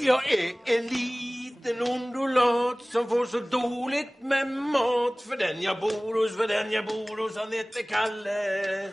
Jag är en liten ondulat som får så dåligt med mat. För den jag bor hos, för den jag bor hos, han heter Kalle.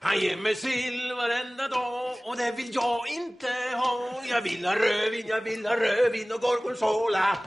Han ger mig sill varenda dag och det vill jag inte ha. Jag vill ha rödvin, jag vill ha rödvin och gorgonzola.